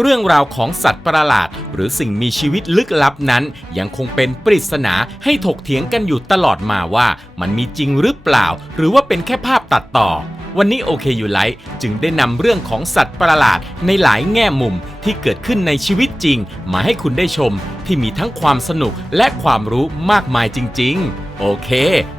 เรื่องราวของสัตว์ประหลาด หรือสิ่งมีชีวิตลึกลับนั้น ยังคงเป็นปริศนาให้ถกเถียงกันอยู่ตลอดมาว่า มันมีจริงหรือเปล่า หรือว่าเป็นแค่ภาพตัดต่อ วันนี้โอเคอยู่ไลท์จึงได้นำเรื่องของสัตว์ประหลาดในหลายแง่มุมที่เกิดขึ้นในชีวิตจริง มาให้คุณได้ชม ที่มีทั้งความสนุกและความรู้มากมายจริง ๆ โอเค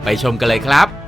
ไปชมกันเลยครับ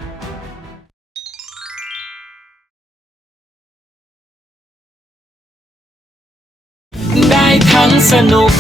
สนุก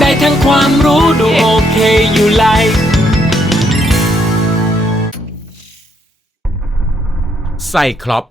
ได้ทั้งความรู้ดูโอเคอยู่ไลไซคลอป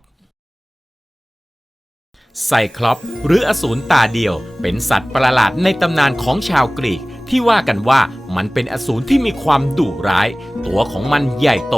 ไซคลอปหรืออสูรตาเดียว เป็นสัตว์ประหลาดในตำนานของชาวกรีก ที่ว่ากันว่ามันเป็นอสูรที่มีความดุร้าย ตัวของมันใหญ่โต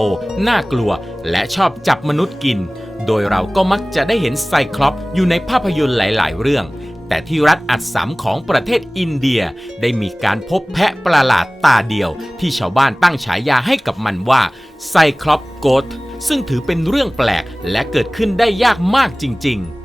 น่ากลัว และชอบจับมนุษย์กิน โดยเราก็มักจะได้เห็นไซคลอปอยู่ในภาพยนตร์หลาย ๆ เรื่อง แต่ที่รัฐอัสสัมของประเทศอินเดียได้มีการพบแพะประหลาดตาเดียว ที่ชาวบ้านตั้งฉายาให้กับมันว่าไซคลอปโกตซึ่งถือเป็นเรื่องแปลกและเกิดขึ้นได้ยากมากจริง ๆ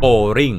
โบริง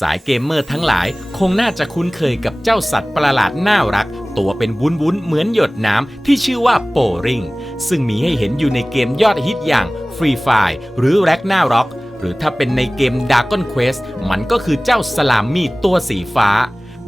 สายเกมเมอร์ทั้งหลาย คงน่าจะคุ้นเคยกับเจ้าสัตว์ประหลาดน่ารัก ตัวเป็นวุ้นวุ้นๆเหมือนหยดน้ำที่ชื่อว่าโปริง ซึ่งมีให้เห็นอยู่ในเกมยอดฮิตอย่าง Free Fire หรือ r a g n a r o k หรือถ้าเป็นในเกม Dragon Quest มันก็คือเจ้าสลามมี่ตัวสีฟ้า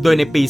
โดยในปี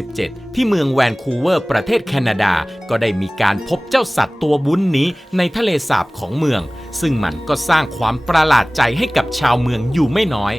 2017 ที่เมืองแวนคูเวอร์ประเทศแคนาดา ก็ได้มีการพบเจ้าสัตว์ตัวบุ้นนี้ในทะเลสาบของเมือง ซึ่งมันก็สร้างความประหลาดใจให้กับชาวเมืองอยู่ไม่น้อย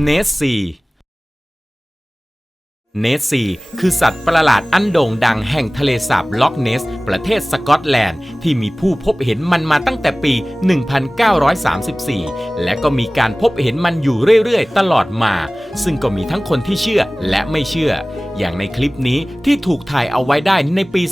เนสซีเนสซีคือสัตว์ประหลาดอันโด่งดังแห่งทะเลสาบล็อกเนส ประเทศสกอตแลนด์ ที่มีผู้พบเห็นมันมาตั้งแต่ปี 1934 และก็มีการพบเห็นมันอยู่เรื่อยๆ ตลอดมา ซึ่งก็มีทั้งคนที่เชื่อและไม่เชื่อ อย่างในคลิปนี้ที่ถูกถ่ายเอาไว้ได้ในปี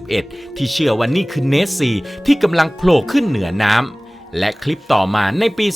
2011 ที่เชื่อว่านี่คือเนสซีที่กำลังโผล่ขึ้นเหนือน้ำ และคลิปต่อมาในปี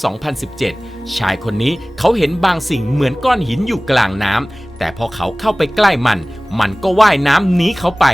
2017 ชายคนนี้เขาเห็นบางสิ่งเหมือนก้อนหินอยู่กลางน้ำแต่พอเขาเข้าไปใกล้มัน มันก็ว่ายน้ำหนีเขาไป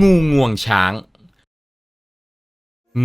งูงวงช้าง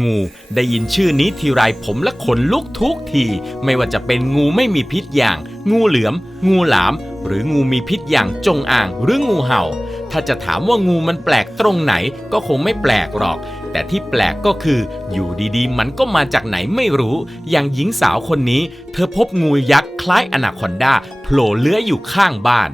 งูได้ยินชื่อนี้ทีไรผมและขนลุกทุกที ไม่ว่าจะเป็นงูไม่มีพิษอย่าง งูเหลือม งูหลาม หรืองูมีพิษอย่างจงอางหรืองูเห่า ถ้าจะถามว่างูมันแปลกตรงไหนก็คงไม่แปลกหรอก แต่ที่แปลกก็คือ อยู่ดีๆ มันก็มาจากไหนไม่รู้ อย่างหญิงสาวคนนี้ เธอพบงูยักษ์คล้ายอนาคอนดาโผล่เลื้อยอยู่ข้างบ้าน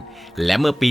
และเมื่อปี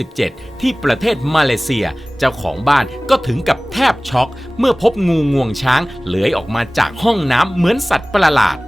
2017 ที่ประเทศมาเลเซีย เจ้าของบ้านก็ถึงกับแทบช็อก เมื่อพบงูงวงช้างเลื้อยออกมาจากห้องน้ำเหมือนสัตว์ประหลาด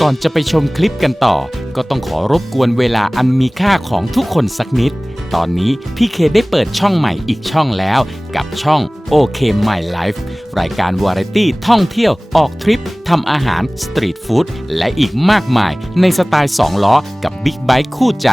ก่อนจะไปชมคลิปกันต่อ ก็ต้องขอรบกวนเวลาอันมีค่าของทุกคนสักนิด ตอนนี้พี่เคได้เปิดช่องใหม่อีกช่องแล้ว กับช่องโอเค My Life รายการวาไรตี้ท่องเที่ยวออกทริปทำอาหารสตรีทฟู้ดและอีกมากมาย ในสไตล์ 2 ล้อกับบิ๊กไบค์คู่ใจ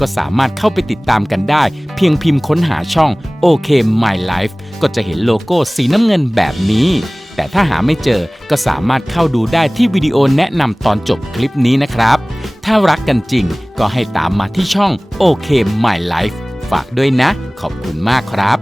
ก็สามารถเข้าไปติดตามกันได้ เพียงพิมพ์ค้นหาช่องโอเค My Life ก็จะเห็นโลโก้สีน้ำเงินแบบนี้แต่ถ้าหาไม่เจอก็สามารถเข้าดูได้ที่วิดีโอแนะนำตอนจบคลิปนี้นะครับ ถ้ารักกันจริง ก็ให้ตามมาที่ช่องโอเค My Life ฝากด้วยนะ ขอบคุณมากครับ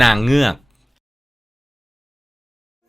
นางเงือก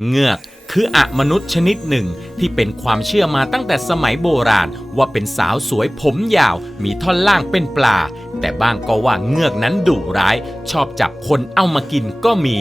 เงือกคืออะมนุษย์ชนิดหนึ่งที่เป็นความเชื่อมาตั้งแต่สมัยโบราณ ว่าเป็นสาวสวยผมยาว มีท่อนล่างเป็นปลา แต่บ้างก็ว่าเงือกนั้นดุร้าย ชอบจับคนเอามากินก็มี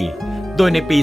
โดยในปี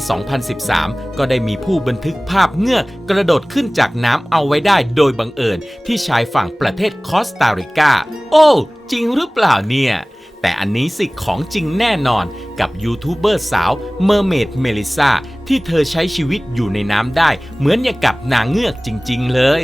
2013 ก็ได้มีผู้บันทึกภาพเงือกกระโดดขึ้นจากน้ำเอาไว้ได้โดยบังเอิญที่ชายฝั่งประเทศคอสตาริกา โอ้ จริงหรือเปล่าเนี่ยแต่อันนี้สิของจริงแน่นอนกับยูทูบเบอร์สาวเมอร์เมดเมลิซาที่เธอใช้ชีวิตอยู่ในน้ำได้ เหมือนอย่างกับนางเงือกจริง ๆ เลย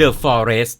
The Forest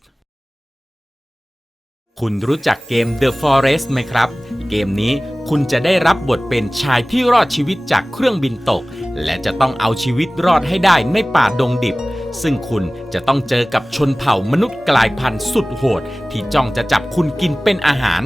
คุณรู้จักเกม The Forest ไหมครับ เกมนี้คุณจะได้รับบทเป็นชายที่รอดชีวิตจากเครื่องบินตก และจะต้องเอาชีวิตรอดให้ได้ในป่าดงดิบ ซึ่งคุณจะต้องเจอกับชนเผ่ามนุษย์กลายพันธุ์สุดโหด ที่จ้องจะจับคุณกินเป็นอาหาร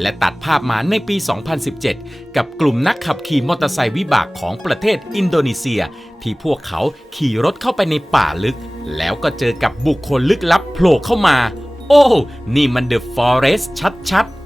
และตัดภาพมาในปี 2017 กับกลุ่มนักขับขี่มอเตอร์ไซค์วิบากของประเทศอินโดนีเซีย ที่พวกเขาขี่รถเข้าไปในป่าลึก แล้วก็เจอกับบุคคลลึกลับโผล่เข้ามา โอ้ นี่มันเดอะฟอเรสต์ชัดๆ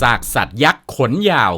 ซากสัตว์ยักษ์ขนยาว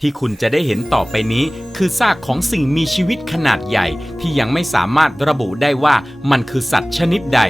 ที่คุณจะได้เห็นต่อไปนี้ คือซากของสิ่งมีชีวิตขนาดใหญ่ ที่ยังไม่สามารถระบุได้ว่ามันคือสัตว์ชนิดใด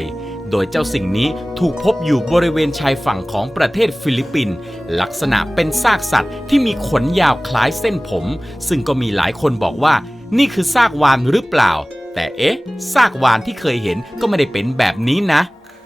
โดยเจ้าสิ่งนี้ถูกพบอยู่บริเวณชายฝั่งของประเทศฟิลิปปินส์ลักษณะเป็นซากสัตว์ที่มีขนยาวคล้ายเส้นผม ซึ่งก็มีหลายคนบอกว่า นี่คือซากวานหรือเปล่า แต่เอ๊ะซากวานที่เคยเห็นก็ไม่ได้เป็นแบบนี้นะ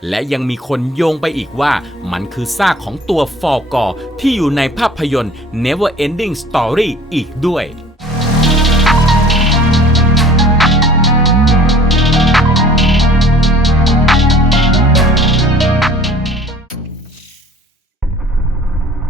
และยังมีคนโยงไปอีกว่ามันคือซากของตัวฟอร์กอร์ที่อยู่ในภาพยนตร์ Never Ending Story อีกด้วย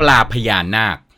ปลาพญานาค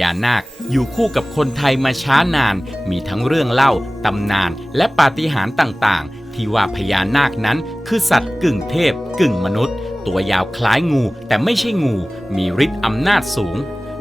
ญานาคอยู่คู่กับคนไทยมาช้านาน มีทั้งเรื่องเล่า ตำนาน และปาฏิหาริย์ต่างๆ ที่ว่าพญานาคนั้นคือสัตว์กึ่งเทพ กึ่งมนุษย์ ตัวยาวคล้ายงูแต่ไม่ใช่งู มีฤทธิ์อำนาจสูง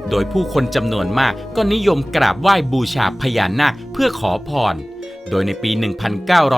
โดยผู้คนจำนวนมากก็นิยมกราบไหว้บูชาพญานาคเพื่อขอพรโดยในปี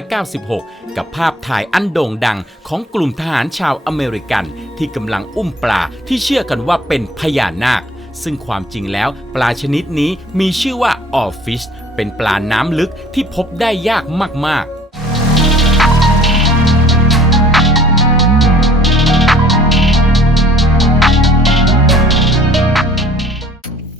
1996 กับภาพถ่ายอันโด่งดังของกลุ่มทหารชาวอเมริกัน ที่กำลังอุ้มปลาที่เชื่อกันว่าเป็นพญานาค ซึ่งความจริงแล้วปลาชนิดนี้มีชื่อว่าออฟฟิชเป็นปลาน้ำลึกที่พบได้ยากมากๆ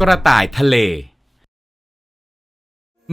กระต่ายทะเล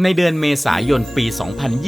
ในเดือนเมษายนปี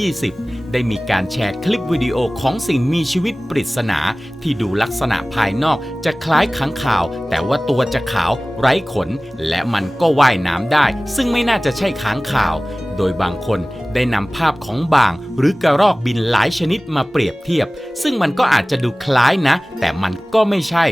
2020 ได้มีการแชร์คลิปวิดีโอของสิ่งมีชีวิตปริศนา ที่ดูลักษณะภายนอกจะคล้ายขังข่าว แต่ว่าตัวจะขาวไร้ขน และมันก็ว่ายน้ำได้ ซึ่งไม่น่าจะใช่ค้างข่าว โดยบางคนได้นำภาพของบาง หรือกระรอกบินหลายชนิดมาเปรียบเทียบ ซึ่งมันก็อาจจะดูคล้ายนะ แต่มันก็ไม่ใช่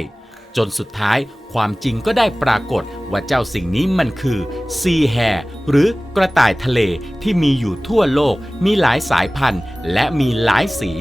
จนสุดท้าย ความจริงก็ได้ปรากฏว่าเจ้าสิ่งนี้มันคือซีแฮร์หรือกระต่ายทะเลที่มีอยู่ทั่วโลกมีหลายสายพันธุ์ และมีหลายสี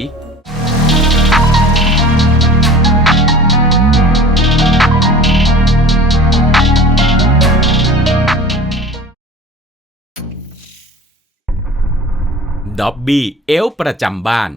ด็อบบี้เอลประจำบ้าน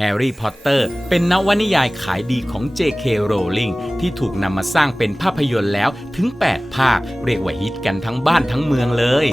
แฮร์รี่พอตเตอร์เป็นนวนิยายขายดีของ J.K. Rowling ที่ถูกนำมาสร้างเป็นภาพยนตร์แล้วถึง 8 ภาค เรียกว่าฮิตกันทั้งบ้านทั้งเมืองเลย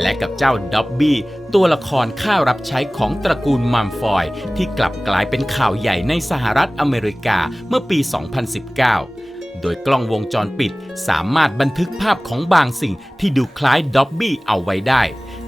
และกับเจ้าด็อบบี้ตัวละครข้ารับใช้ของตระกูลมัมฟอย ที่กลับกลายเป็นข่าวใหญ่ในสหรัฐอเมริกาเมื่อปี 2019 โดยกล้องวงจรปิดสามารถบันทึกภาพของบางสิ่งที่ดูคล้ายด็อบบี้เอาไว้ได้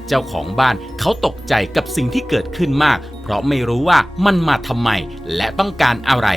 เจ้าของบ้านเขาตกใจกับสิ่งที่เกิดขึ้นมาก เพราะไม่รู้ว่ามันมาทำไม และต้องการอะไร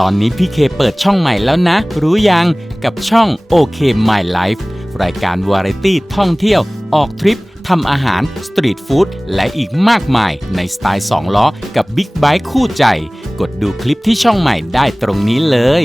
ตอนนี้พี่เคเปิดช่องใหม่แล้วนะ รู้ยังกับช่องโอเค My Life รายการวาไรตี้ท่องเที่ยวออกทริป ทำอาหาร สตรีทฟู้ดและอีกมากมายในสไตล์ 2 ล้อ กับบิ๊กไบค์คู่ใจ กดดูคลิปที่ช่องใหม่ได้ตรงนี้เลย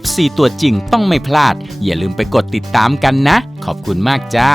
FC ตัวจริงต้องไม่พลาด อย่าลืมไปกดติดตามกันนะ ขอบคุณมากจ้า